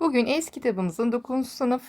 Bugün ES kitabımızın 9. sınıf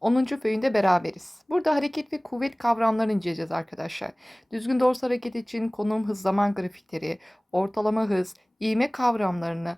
10. föyünde beraberiz. Burada hareket ve kuvvet kavramlarını inceleyeceğiz arkadaşlar. Düzgün doğrusal hareket için konum, hız, zaman grafikleri, ortalama hız, ivme kavramlarını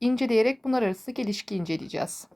inceleyerek bunlar arasındaki ilişki inceleyeceğiz.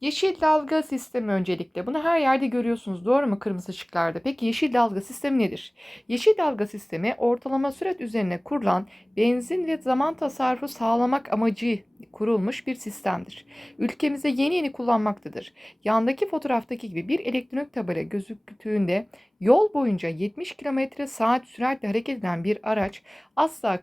Yeşil dalga sistemi öncelikle. Bunu her yerde görüyorsunuz. Doğru mu kırmızı ışıklarda? Peki yeşil dalga sistemi nedir? Yeşil dalga sistemi ortalama sürat üzerine kurulan benzin ve zaman tasarrufu sağlamak amacı kurulmuş bir sistemdir. Ülkemizde yeni yeni kullanmaktadır. Yandaki fotoğraftaki gibi bir elektronik tabela gözüktüğünde yol boyunca 70 km saat süratle hareket eden bir araç asla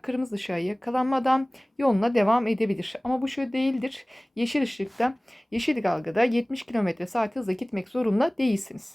kırmızı ışığa yakalanmadan yoluna devam edebilir. Ama bu şöyle değildir. Yeşil ışıkta, yeşil dalgada 70 km saat hızla gitmek zorunda değilsiniz.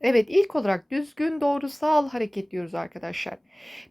Evet ilk olarak düzgün doğrusal hareket diyoruz arkadaşlar.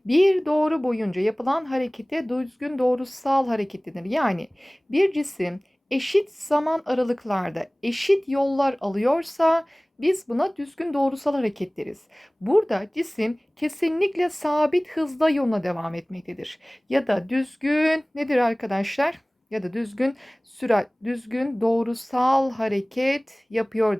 Bir doğru boyunca yapılan harekete düzgün doğrusal hareket denir. Yani bir cisim eşit zaman aralıklarda eşit yollar alıyorsa biz buna düzgün doğrusal hareket deriz. Burada cisim kesinlikle sabit hızla yoluna devam etmektedir. Ya da düzgün nedir arkadaşlar? Ya da düzgün sürat, düzgün doğrusal hareket yapıyor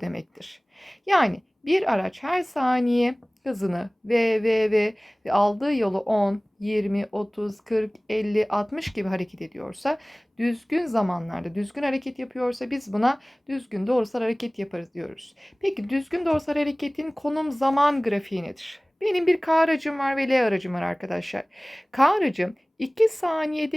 demektir. Yani bir araç her saniye hızını v, v, v ve aldığı yolu 10, 20, 30, 40, 50, 60 gibi hareket ediyorsa, düzgün zamanlarda düzgün hareket yapıyorsa biz buna düzgün doğrusal hareket yaparız diyoruz. Peki düzgün doğrusal hareketin konum zaman grafiği nedir? Benim bir K aracım var ve L aracım var arkadaşlar. K aracım 2 saniyede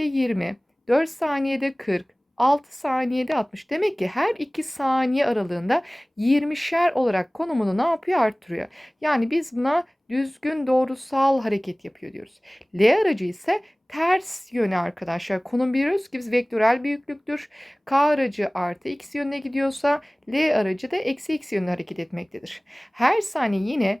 20, 4 saniyede 40, 6 saniyede 60. Demek ki her 2 saniye aralığında 20'şer olarak konumunu ne yapıyor? Arttırıyor. Yani biz buna düzgün doğrusal hareket yapıyor diyoruz. L aracı ise ters yöne arkadaşlar. Konum biliyoruz ki biz vektörel büyüklüktür. K aracı artı x yönüne gidiyorsa L aracı da eksi x yönüne hareket etmektedir. Her saniye yine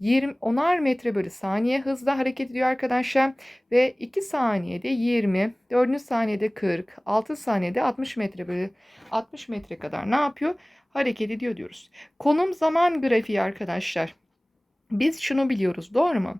20 10'ar metre bölü saniye hızla hareket ediyor arkadaşlar. Ve 2 saniyede 20, 4. saniyede 40, 6 saniyede 60 metre bölü 60 metre kadar ne yapıyor? Hareket ediyor diyoruz. Konum zaman grafiği arkadaşlar. Biz şunu biliyoruz doğru mu?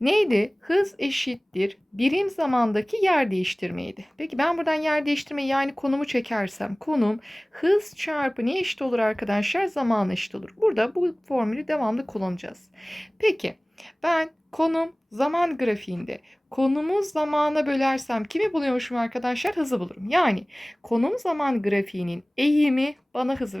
Neydi? Hız eşittir birim zamandaki yer değiştirmeydi. Peki ben buradan yer değiştirme yani konumu çekersem konum hız çarpı ne eşit olur arkadaşlar? Zaman eşit olur. Burada bu formülü devamlı kullanacağız. Peki ben konum zaman grafiğinde konumu zamana bölersem kimi buluyormuşum arkadaşlar? Hızı bulurum. Yani konum zaman grafiğinin eğimi bana hızı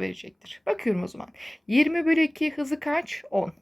verecektir. Bakıyorum o zaman. 20 bölü 2 hızı kaç? 10.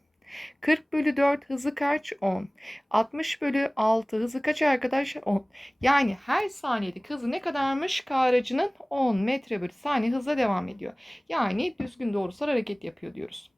40 bölü 4 hızı kaç? 10. 60 bölü 6 hızı kaç arkadaşlar? 10. Yani her saniyedeki hızı ne kadarmış? K aracının 10 metre bölü saniye hızla devam ediyor. Yani düzgün doğrusal hareket yapıyor diyoruz.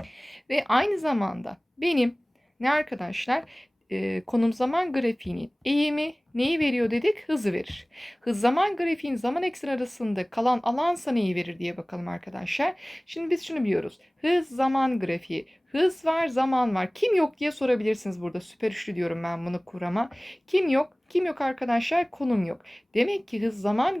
Ve aynı zamanda benim ne arkadaşlar? E, konum zaman grafiğinin eğimi neyi veriyor dedik? Hızı verir. Hız zaman grafiğin zaman ekseni arasında kalan alansa neyi verir diye bakalım arkadaşlar. Şimdi biz şunu biliyoruz. Hız zaman grafiği. Hız var, zaman var. Kim yok diye sorabilirsiniz burada. Süper üçlü diyorum ben bunu kurama. Kim yok? Kim yok arkadaşlar? Konum yok. Demek ki hız zaman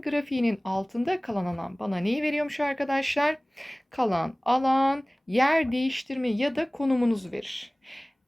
grafiğinin altında kalan alan bana neyi veriyormuş arkadaşlar? Kalan alan yer değiştirme ya da konumunuzu verir.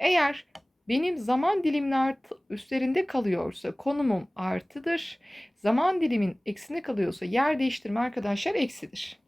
Eğer benim zaman dilimin artı, üstlerinde kalıyorsa konumum artıdır. Zaman dilimin eksinde kalıyorsa yer değiştirme arkadaşlar eksidir.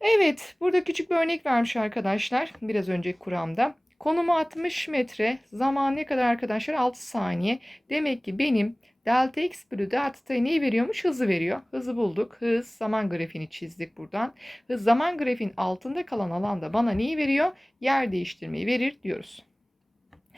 Evet, burada küçük bir örnek vermiş arkadaşlar. Biraz önceki kuramda. Konumu 60 metre, zaman ne kadar arkadaşlar? 6 saniye. Demek ki benim delta x bölü delta t neyi veriyormuş? Hızı veriyor. Hızı bulduk. Hız, zaman grafiğini çizdik buradan. Hız, zaman grafiğin altında kalan alanda bana neyi veriyor? Yer değiştirmeyi verir diyoruz.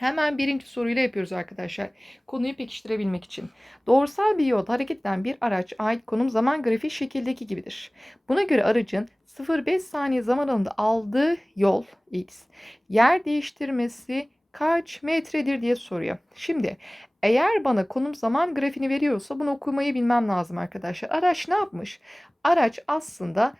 Hemen birinci soruyla yapıyoruz arkadaşlar. Konuyu pekiştirebilmek için. Doğrusal bir yolda hareket eden bir araç ait konum zaman grafiği şekildeki gibidir. Buna göre aracın 0,5 saniye zaman aralığında aldığı yol x. Yer değiştirmesi kaç metredir diye soruyor. Şimdi eğer bana konum zaman grafiğini veriyorsa bunu okumayı bilmem lazım arkadaşlar. Araç ne yapmış? Araç aslında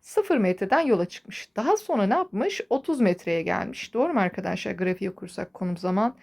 0 metreden yola çıkmış. Daha sonra ne yapmış? 30 metreye gelmiş. Doğru mu arkadaşlar? Grafiği okursak konum zaman.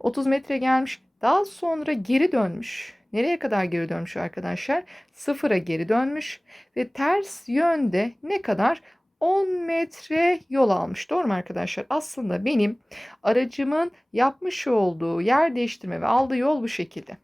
30 metre gelmiş. Daha sonra geri dönmüş. Nereye kadar geri dönmüş arkadaşlar? Sıfıra geri dönmüş ve ters yönde ne kadar? 10 metre yol almış. Doğru mu arkadaşlar? Aslında benim aracımın yapmış olduğu yer değiştirme ve aldığı yol bu şekilde.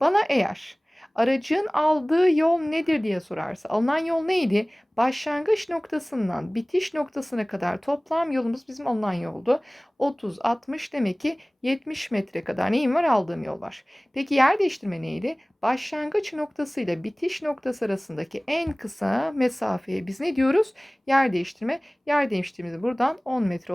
Bana eğer aracın aldığı yol nedir diye sorarsa alınan yol neydi? Başlangıç noktasından bitiş noktasına kadar toplam yolumuz bizim alınan yoldu. 30, 60 demek ki 70 metre kadar neyim var? Aldığım yol var. Peki yer değiştirme neydi? Başlangıç noktasıyla bitiş noktası arasındaki en kısa mesafeye biz ne diyoruz? Yer değiştirme. Yer değiştirmemizi buradan 10 metre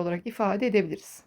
olarak ifade edebiliriz.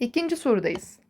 İkinci sorudayız.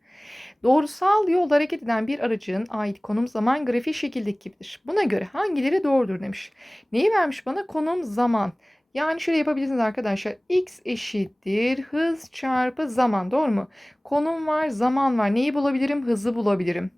Doğrusal yolda hareket eden bir aracın ait konum zaman grafiği şekildeki gibidir. Buna göre hangileri doğrudur demiş. Neyi vermiş bana? Konum zaman. Yani şöyle yapabilirsiniz arkadaşlar. X eşittir hız çarpı zaman. Doğru mu? Konum var, zaman var. Neyi bulabilirim? Hızı bulabilirim.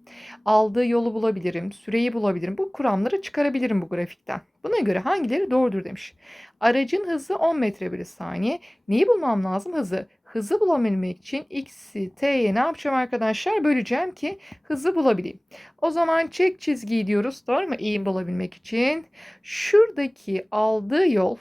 Aldığı yolu bulabilirim. Süreyi bulabilirim. Bu kuramları çıkarabilirim bu grafikten. Buna göre hangileri doğrudur demiş. Aracın hızı 10 metre bölü saniye. Neyi bulmam lazım? Hızı. Hızı bulabilmek için x'i t'ye ne yapacağım arkadaşlar? Böleceğim ki hızı bulabileyim. O zaman çek çizgiyi diyoruz. Doğru mu? İyi bulabilmek için. Şuradaki aldığı yol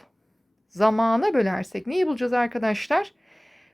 zamana bölersek neyi bulacağız arkadaşlar?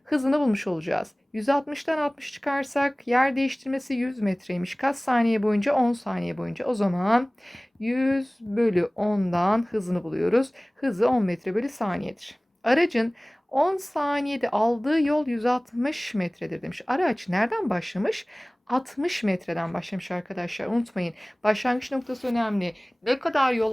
Hızını bulmuş olacağız. 160'tan 60 çıkarsak yer değiştirmesi 100 metreymiş. Kaç saniye boyunca? 10 saniye boyunca. O zaman 100 bölü 10'dan hızını buluyoruz. Hızı 10 metre bölü saniyedir. Aracın 10 saniyede aldığı yol 160 metredir demiş. Araç nereden başlamış? 60 metreden başlamış arkadaşlar. Unutmayın. Başlangıç noktası önemli. Ne kadar yol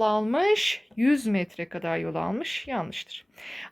almış? 100 metre kadar yol almış. Yanlıştır.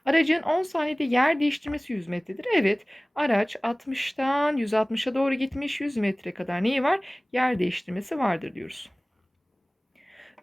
Aracın 10 saniyede yer değiştirmesi 100 metredir. Evet. Araç 60'tan 160'a doğru gitmiş. 100 metre kadar neyi var? Yer değiştirmesi vardır diyoruz.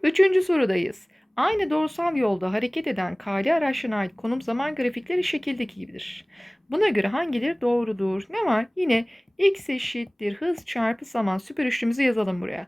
Üçüncü sorudayız. Aynı doğrusal yolda hareket eden kali araçlarına ait konum zaman grafikleri şekildeki gibidir. Buna göre hangileri doğrudur? Ne var? Yine x eşittir hız çarpı zaman süper üçlümüzü yazalım buraya.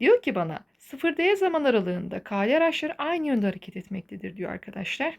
Diyor ki bana 0D zaman aralığında kali araçları aynı yönde hareket etmektedir diyor arkadaşlar.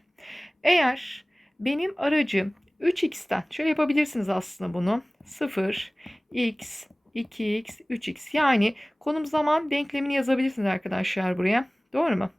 Eğer benim aracım 3x'ten şöyle yapabilirsiniz aslında bunu. 0, x, 2x, 3x yani konum zaman denklemini yazabilirsiniz arkadaşlar buraya. Doğru mu?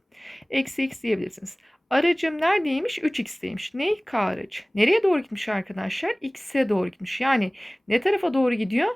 Eksi x diyebilirsiniz. Aracım neredeymiş? 3x'teymiş. Ne? K aracı. Nereye doğru gitmiş arkadaşlar? X'e doğru gitmiş. Yani ne tarafa doğru gidiyor?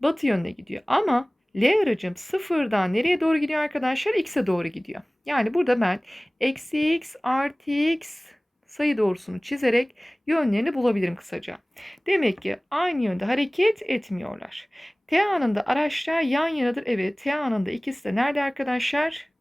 Batı yönüne gidiyor. Ama L aracım sıfırdan nereye doğru gidiyor arkadaşlar? X'e doğru gidiyor. Yani burada ben eksi x artı x sayı doğrusunu çizerek yönlerini bulabilirim kısaca. Demek ki aynı yönde hareket etmiyorlar. T anında araçlar yan yanadır. Evet T anında ikisi de nerede arkadaşlar?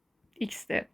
X'te.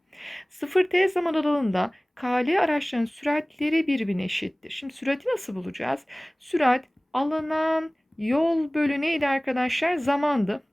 0T zaman aralığında KL araçların süratleri birbirine eşittir. Şimdi sürati nasıl bulacağız? Sürat alınan yol bölü neydi arkadaşlar? Zamandı.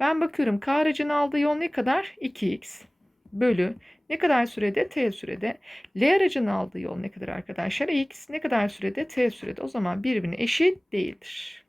Ben bakıyorum K aracın aldığı yol ne kadar? 2x bölü ne kadar sürede? T sürede. L aracın aldığı yol ne kadar arkadaşlar? X ne kadar sürede? T sürede. O zaman birbirine eşit değildir.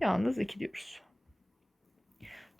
Yalnız 2 diyoruz.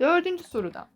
Dördüncü soruda.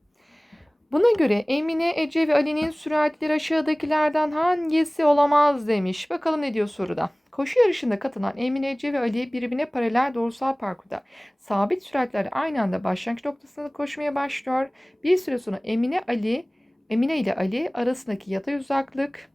Buna göre Emine, Ece ve Ali'nin süratleri aşağıdakilerden hangisi olamaz demiş. Bakalım ne diyor soruda. Koşu yarışında katılan Emine, Ece ve Ali birbirine paralel doğrusal parkurda sabit süratlerle aynı anda başlangıç noktasında koşmaya başlıyor. Bir süre sonra Emine, Ali, Emine ile Ali arasındaki yatay uzaklık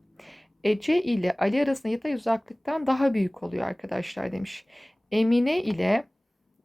Ece ile Ali arasında yatay uzaklıktan daha büyük oluyor arkadaşlar demiş. Emine ile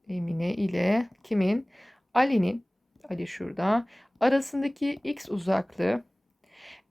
Emine ile kimin? Ali'nin Ali şurada arasındaki x uzaklığı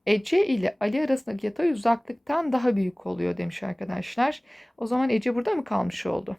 Ece ile Ali arasındaki yatay uzaklıktan daha büyük oluyor demiş arkadaşlar. O zaman Ece burada mı kalmış oldu?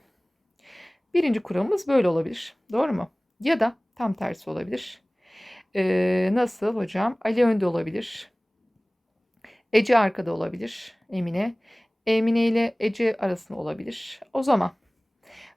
Birinci kuramımız böyle olabilir. Doğru mu? Ya da tam tersi olabilir. Ee, nasıl hocam? Ali önde olabilir. Ece arkada olabilir. Emine. Emine ile Ece arasında olabilir. O zaman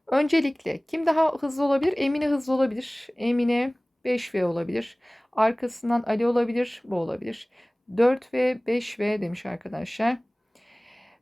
öncelikle kim daha hızlı olabilir? Emine hızlı olabilir. Emine 5V olabilir. Arkasından Ali olabilir. Bu olabilir. 4V, 5V demiş arkadaşlar.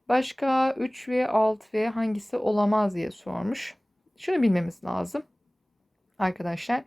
Başka 3V, 6V hangisi olamaz diye sormuş. Şunu bilmemiz lazım. Arkadaşlar.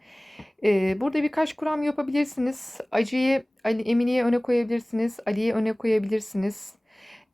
Ee, burada birkaç kuram yapabilirsiniz. Ace'yi Ali, Emine'ye öne koyabilirsiniz. Ali'ye öne koyabilirsiniz.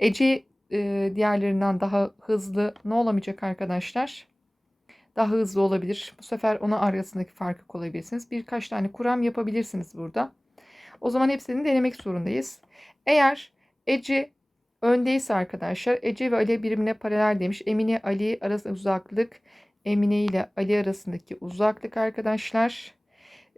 Ece e, diğerlerinden daha hızlı ne olamayacak arkadaşlar? Daha hızlı olabilir. Bu sefer ona arasındaki farkı koyabilirsiniz. Birkaç tane kuram yapabilirsiniz burada. O zaman hepsini denemek zorundayız. Eğer Ece öndeyse arkadaşlar Ece ve Ali birbirine paralel demiş. Emine Ali arasında uzaklık Emine ile Ali arasındaki uzaklık arkadaşlar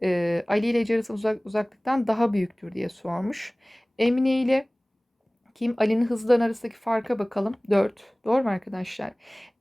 e, Ali ile Ece arasında uzak, uzaklıktan daha büyüktür diye sormuş. Emine ile kim? Ali'nin hızların arasındaki farka bakalım. 4. Doğru mu arkadaşlar?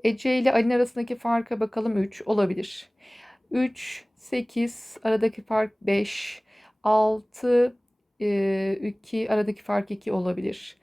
Ece ile Ali'nin arasındaki farka bakalım. 3 olabilir. 3, 8, aradaki fark 5, 6, 2, aradaki fark 2 olabilir.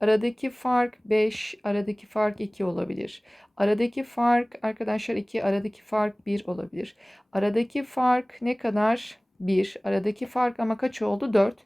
Aradaki fark 5, aradaki fark 2 olabilir. Aradaki fark arkadaşlar 2, aradaki fark 1 olabilir. Aradaki fark ne kadar? 1. Aradaki fark ama kaç oldu? 4.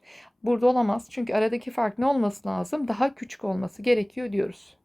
Burada olamaz. Çünkü aradaki fark ne olması lazım? Daha küçük olması gerekiyor diyoruz.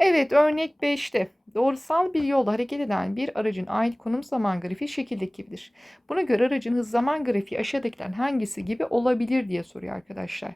Evet örnek 5'te doğrusal bir yolda hareket eden bir aracın ait konum zaman grafiği şekildeki gibidir. Buna göre aracın hız zaman grafiği aşağıdakilerden hangisi gibi olabilir diye soruyor arkadaşlar.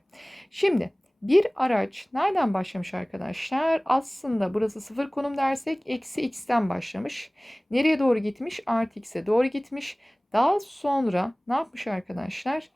Şimdi bir araç nereden başlamış arkadaşlar? Aslında burası sıfır konum dersek eksi x'ten başlamış. Nereye doğru gitmiş? Artı x'e doğru gitmiş. Daha sonra ne yapmış arkadaşlar?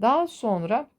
Daha sonra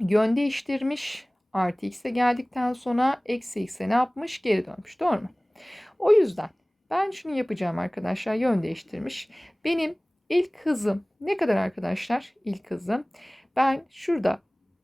yön değiştirmiş. Artı x'e geldikten sonra eksi x'e ne yapmış? Geri dönmüş. Doğru mu? O yüzden ben şunu yapacağım arkadaşlar. Yön değiştirmiş. Benim ilk hızım ne kadar arkadaşlar? İlk hızım. Ben şurada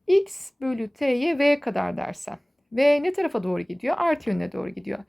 x bölü t'ye v kadar dersem. V ne tarafa doğru gidiyor? Artı yönüne doğru gidiyor.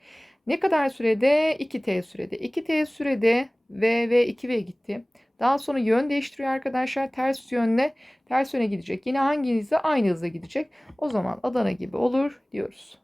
Ne kadar sürede? 2t sürede. 2t sürede v ve 2v gitti. Daha sonra yön değiştiriyor arkadaşlar. Ters yönle ters yöne gidecek. Yine hangi hızla? Aynı hızla gidecek. O zaman Adana gibi olur diyoruz.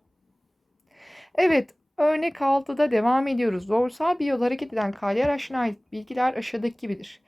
Evet örnek 6'da devam ediyoruz. Doğrusal bir yol hareket eden kali araçlarına ait bilgiler aşağıdaki gibidir.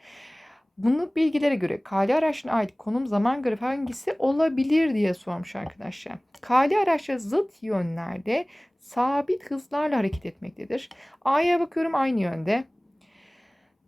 Bunu bilgilere göre kali araçlarına ait konum zaman grafiği hangisi olabilir diye sormuş arkadaşlar. Kali araçlar zıt yönlerde sabit hızlarla hareket etmektedir. A'ya bakıyorum aynı yönde.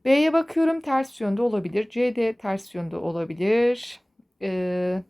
B'ye bakıyorum ters yönde olabilir. C'de ters yönde olabilir. Ee,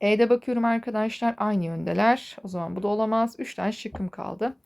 E'de bakıyorum arkadaşlar aynı yöndeler. O zaman bu da olamaz. 3 tane şıkkım kaldı.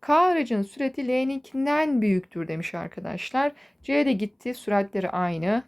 K aracın sürati L'ninkinden büyüktür demiş arkadaşlar. C'de gitti. Süratleri aynı.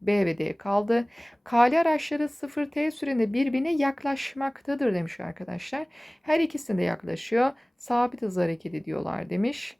B ve D kaldı. K'li araçları 0T sürede birbirine yaklaşmaktadır demiş arkadaşlar. Her ikisinde yaklaşıyor. Sabit hız hareket ediyorlar demiş.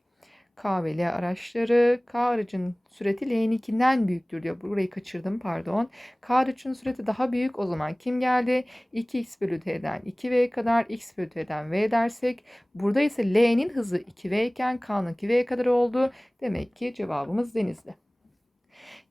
K ve L araçları. K aracın süreti L'ninkinden büyüktür diyor. Burayı kaçırdım pardon. K aracın süreti daha büyük. O zaman kim geldi? 2x bölü t'den 2v kadar x bölü t'den v dersek. Burada ise L'nin hızı 2v iken K'nın 2v kadar oldu. Demek ki cevabımız denizli.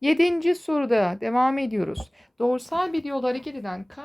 Yedinci soruda devam ediyoruz. Doğrusal bir yol hareket eden K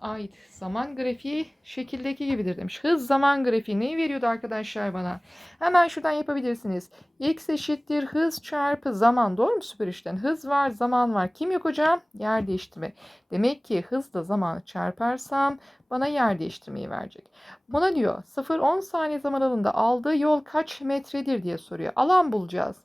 ait zaman grafiği şekildeki gibidir demiş. Hız zaman grafiği neyi veriyordu arkadaşlar bana? Hemen şuradan yapabilirsiniz. X eşittir hız çarpı zaman. Doğru mu süper işten? Hız var zaman var. Kim yok hocam? Yer değiştirme. Demek ki hızla zamanı çarparsam bana yer değiştirmeyi verecek. Buna diyor 0-10 saniye zaman aralığında aldığı yol kaç metredir diye soruyor. Alan bulacağız.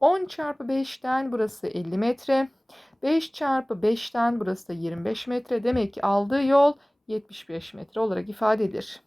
10 çarpı 5'ten burası 50 metre. 5 çarpı 5'ten burası da 25 metre. Demek ki aldığı yol 75 metre olarak ifade edilir.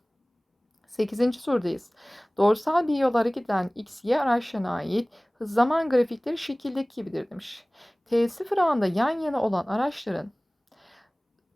8. sorudayız. Doğrusal bir yol hareket eden X, Y araçlarına ait hız zaman grafikleri şekildeki gibidir demiş. T0 anında yan yana olan araçların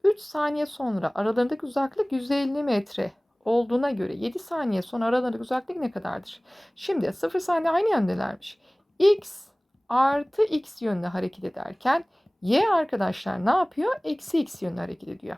3 saniye sonra aralarındaki uzaklık 150 metre olduğuna göre 7 saniye sonra aralarındaki uzaklık ne kadardır? Şimdi 0 saniye aynı yöndelermiş x artı x yönünde hareket ederken y arkadaşlar ne yapıyor? Eksi x yönünde hareket ediyor.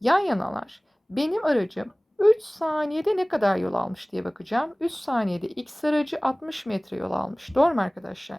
Yan yanalar. Benim aracım 3 saniyede ne kadar yol almış diye bakacağım. 3 saniyede x aracı 60 metre yol almış. Doğru mu arkadaşlar?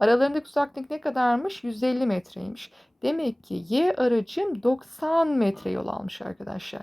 Aralarındaki uzaklık ne kadarmış? 150 metreymiş. Demek ki y aracım 90 metre yol almış arkadaşlar.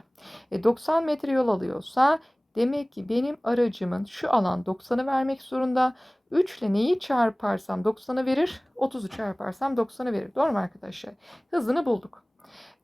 E 90 metre yol alıyorsa demek ki benim aracımın şu alan 90'ı vermek zorunda. 3 ile neyi çarparsam 90'ı verir. 30'u çarparsam 90'ı verir. Doğru mu arkadaşlar? Hızını bulduk.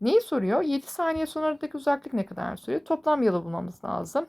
Neyi soruyor? 7 saniye sonraki uzaklık ne kadar sürüyor? Toplam yolu bulmamız lazım.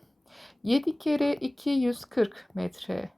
7 kere 240 metre.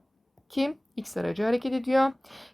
Kim? X aracı hareket ediyor.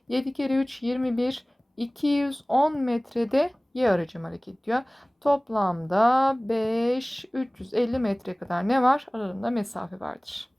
7 kere 3 21. 210 metrede Y aracım hareket ediyor. Toplamda 5 350 metre kadar ne var? Aralarında mesafe vardır.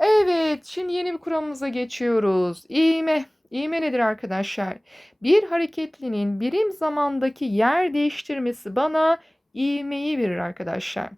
Evet, şimdi yeni bir kuramımıza geçiyoruz. İğme. İğme nedir arkadaşlar? Bir hareketlinin birim zamandaki yer değiştirmesi bana ivmeyi verir arkadaşlar.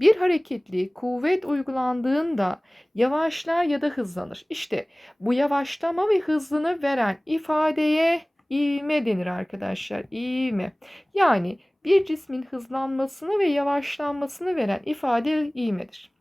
Bir hareketli kuvvet uygulandığında yavaşlar ya da hızlanır. İşte bu yavaşlama ve hızını veren ifadeye ivme denir arkadaşlar. İvme. Yani bir cismin hızlanmasını ve yavaşlanmasını veren ifade ivmedir.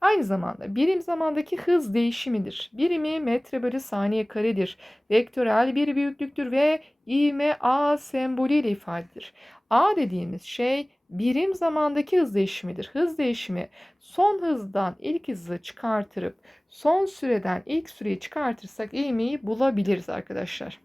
Aynı zamanda birim zamandaki hız değişimidir. Birimi metre bölü saniye karedir. Vektörel bir büyüklüktür ve ivme a sembolüyle ifadedir. A dediğimiz şey birim zamandaki hız değişimidir. Hız değişimi son hızdan ilk hızı çıkartırıp son süreden ilk süreyi çıkartırsak ivmeyi bulabiliriz arkadaşlar.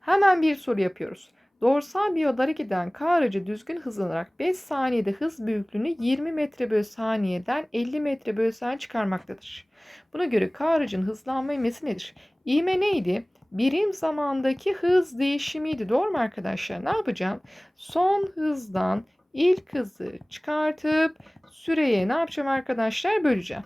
Hemen bir soru yapıyoruz. Yolda hareket eden K aracı düzgün hızlanarak 5 saniyede hız büyüklüğünü 20 metre bölü saniyeden 50 metre bölü saniye çıkarmaktadır. Buna göre K aracın hızlanma ivmesi nedir? İvme neydi? Birim zamandaki hız değişimiydi. Doğru mu arkadaşlar? Ne yapacağım? Son hızdan ilk hızı çıkartıp süreye ne yapacağım arkadaşlar? Böleceğim.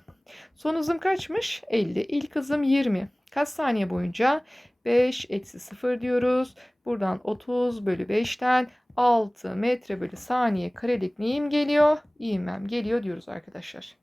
Son hızım kaçmış? 50. İlk hızım 20. Kaç saniye boyunca? 5 eksi 0 diyoruz. Buradan 30 bölü 5'ten 6 metre bölü saniye karelik neyim geliyor? İğmem geliyor diyoruz arkadaşlar.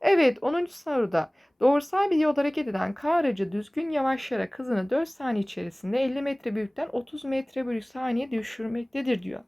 Evet 10. soruda doğrusal bir yolda hareket eden K aracı düzgün yavaşlayarak hızını 4 saniye içerisinde 50 metre büyükten 30 metre bölü saniye düşürmektedir diyor.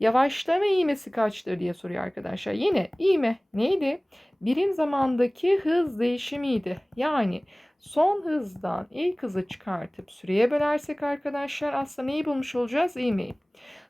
Yavaşlama iğmesi kaçtır diye soruyor arkadaşlar. Yine iğme neydi? Birim zamandaki hız değişimiydi. Yani son hızdan ilk hızı çıkartıp süreye bölersek arkadaşlar aslında neyi bulmuş olacağız? İğmeyi.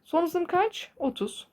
Son hızım kaç? 30.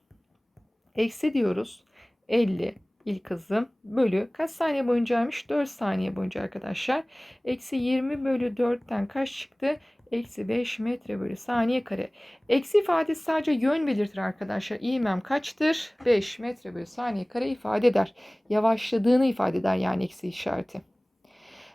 Eksi diyoruz. 50 ilk hızım bölü kaç saniye boyuncaymış? 4 saniye boyunca arkadaşlar. Eksi 20 bölü 4'ten kaç çıktı? Eksi 5 metre bölü saniye kare. Eksi ifadesi sadece yön belirtir arkadaşlar. İğmem kaçtır? 5 metre bölü saniye kare ifade eder. Yavaşladığını ifade eder yani eksi işareti.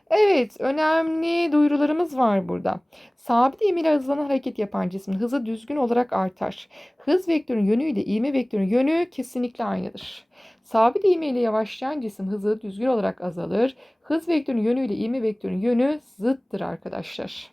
Evet, önemli duyurularımız var burada. Sabit ivmeyle hızlanan hareket yapan cismin hızı düzgün olarak artar. Hız vektörünün yönü ile ivme vektörünün yönü kesinlikle aynıdır. Sabit ivme ile yavaşlayan cisim hızı düzgün olarak azalır. Hız vektörünün yönü ile ivme vektörünün yönü zıttır arkadaşlar.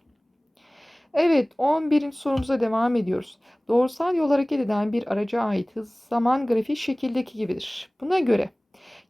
Evet 11. sorumuza devam ediyoruz. Doğrusal yol hareket eden bir araca ait hız zaman grafiği şekildeki gibidir. Buna göre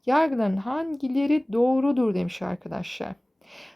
yargıların hangileri doğrudur demiş arkadaşlar.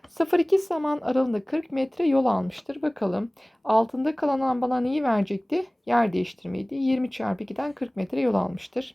0-2 zaman aralığında 40 metre yol almıştır. Bakalım altında kalan an bana neyi verecekti? Yer değiştirmeydi. 20 çarpı 2'den 40 metre yol almıştır.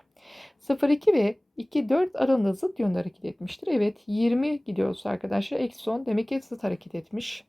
0-2 ve 2-4 aralığında zıt yönde hareket etmiştir. Evet 20 gidiyoruz arkadaşlar. Eksi 10 demek ki zıt hareket etmiş.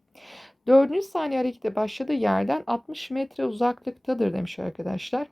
4. saniye harekete başladığı yerden 60 metre uzaklıktadır demiş arkadaşlar.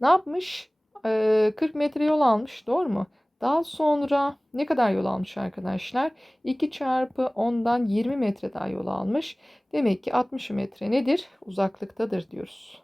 Ne yapmış? Ee, 40 metre yol almış. Doğru mu? Daha sonra ne kadar yol almış arkadaşlar? 2 çarpı 10'dan 20 metre daha yol almış. Demek ki 60 metre nedir? Uzaklıktadır diyoruz.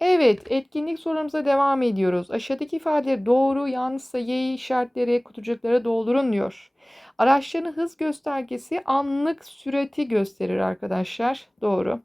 Evet, etkinlik sorumuza devam ediyoruz. Aşağıdaki ifadeleri doğru, yanlışsa y işaretleri kutucuklara doldurun diyor. Araçların hız göstergesi anlık sürati gösterir arkadaşlar. Doğru.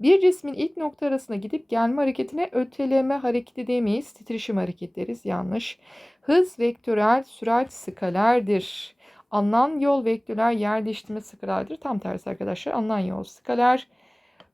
Bir cismin ilk nokta arasına gidip gelme hareketine öteleme hareketi demeyiz. Titreşim hareket deriz. Yanlış. Hız vektörel, sürat skalerdir. Alınan yol vektörel, yer değiştirme skalerdir. Tam tersi arkadaşlar. Alınan yol skaler,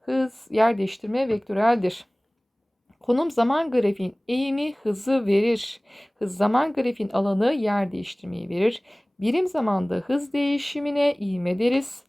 hız, yer değiştirme vektöreldir. Konum zaman grafiğin eğimi hızı verir. Hız zaman grafiğin alanı yer değiştirmeyi verir. Birim zamanda hız değişimine ivme deriz.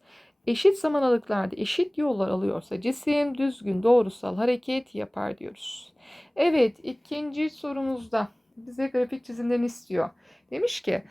Eşit zaman aralıklarda eşit yollar alıyorsa cisim düzgün doğrusal hareket yapar diyoruz. Evet ikinci sorumuzda bize grafik çizimlerini istiyor. Demiş ki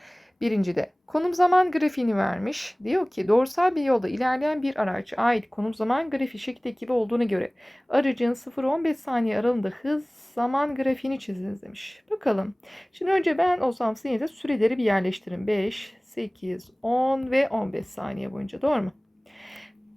birincide konum zaman grafiğini vermiş. Diyor ki doğrusal bir yolda ilerleyen bir araç ait konum zaman grafiği şekilde gibi olduğuna göre aracın 0-15 saniye aralığında hız zaman grafiğini çiziniz demiş. Bakalım. Şimdi önce ben olsam size süreleri bir yerleştirin. 5, 8, 10 ve 15 saniye boyunca doğru mu?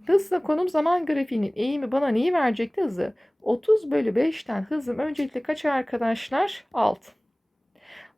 Hızla konum zaman grafiğinin eğimi bana neyi verecekti hızı? 30 bölü 5'ten hızım öncelikle kaç arkadaşlar? 6.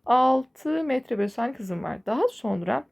6 metre bölü saniye hızım var. Daha sonra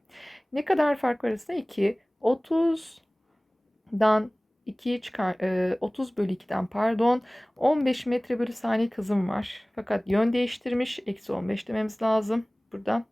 ne kadar fark var arasında? 2. 30'dan 2'yi çıkar, 30 bölü 2'den pardon 15 metre bölü saniye hızım var. Fakat yön değiştirmiş. Eksi 15 dememiz lazım burada.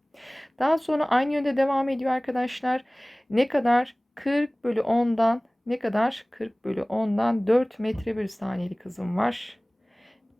Daha sonra aynı yönde devam ediyor arkadaşlar. Ne kadar? 40 bölü 10'dan ne kadar? 40 bölü 10'dan 4 metre bölü saniyelik hızım var.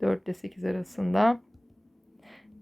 4 ile 8 arasında.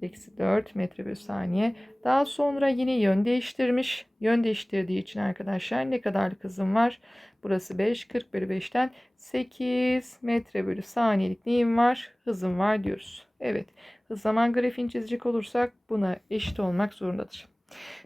eksi 4 metre bölü saniye. Daha sonra yine yön değiştirmiş. Yön değiştirdiği için arkadaşlar ne kadarlık hızım var? Burası 5. 40 bölü 5'ten 8 metre bölü saniyelik neyim var? Hızım var diyoruz. Evet. Hız zaman grafiğini çizecek olursak buna eşit olmak zorundadır.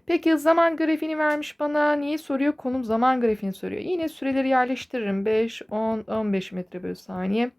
Peki zaman grafiğini vermiş bana. Niye soruyor? Konum zaman grafiğini soruyor. Yine süreleri yerleştiririm. 5, 10, 15 metre bölü saniye.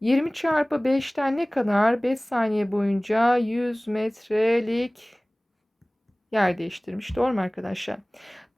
20 çarpı 5'ten ne kadar? 5 saniye boyunca 100 metrelik yer değiştirmiş. Doğru mu arkadaşlar?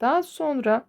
Daha sonra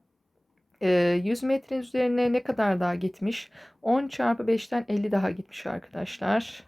e, 100 metrenin üzerine ne kadar daha gitmiş? 10 çarpı 5'ten 50 daha gitmiş arkadaşlar.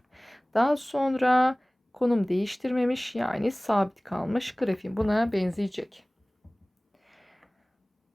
Daha sonra konum değiştirmemiş yani sabit kalmış. Grafiğin buna benzeyecek.